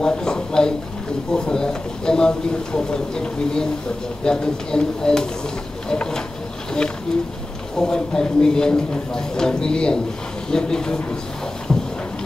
water supply in Pokhara amounting to 4.8 billion, that is N as approximately 4.5 million uh, billion living rupees.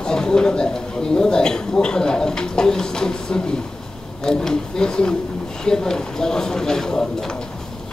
I told her that, we know that Pokhara, a futuristic city, has been facing sheer water supply problem.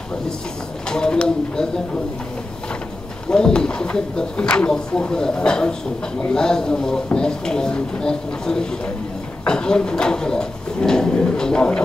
But this problem does not only affect the people of but also a large number of national and international tourists to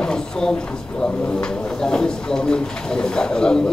to solve this problem. That this government has actually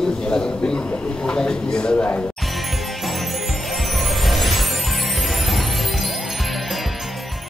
to provide this